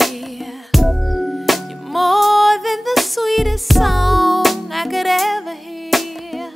You're more than the sweetest song I could ever hear.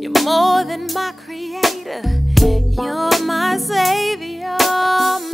You're more than my creator. You're my savior,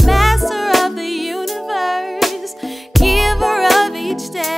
master of the universe, giver of each day.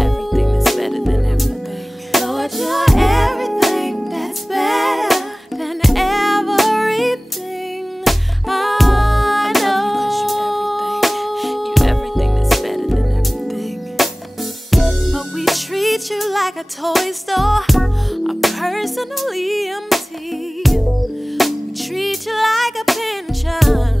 treat you like a toy store. I'm personally empty. We treat you like a pension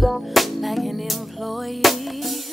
Like an employee.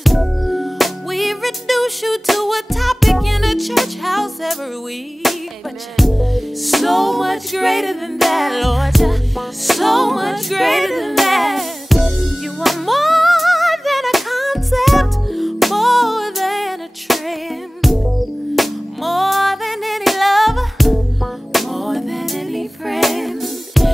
We reduce you to a topic in a church house every week. Amen. But you're so much greater than that, Lord. You're so much greater than that.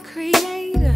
Creator.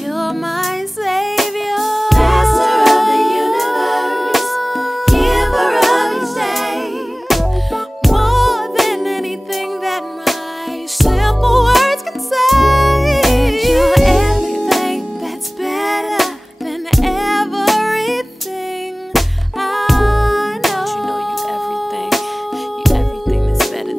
You're my savior.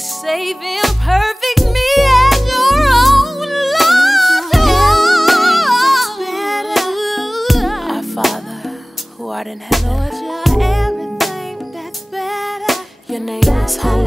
To save imperfect me as your own Lord. Our Father, who art in heaven, Lord, you're everything that's better. your name is holy.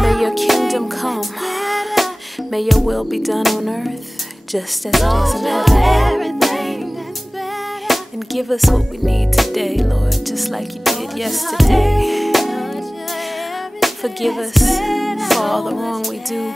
May your kingdom come. May your will be done on earth, just as it is in heaven. Everything that's better. And give us what we need today, Lord, just like you did yesterday. Forgive us for all the wrong we do,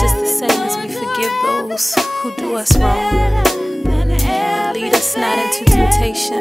just the same as we forgive those who do us wrong. Lead us not into temptation,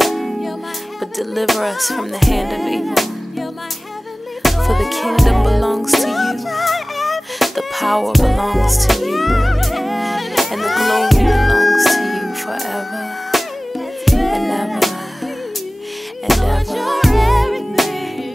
but deliver us from the hand of evil. For the kingdom belongs to you, the power belongs to you, and the glory belongs to you forever and ever and ever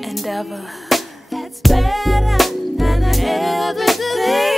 and ever better than I ever dreamed.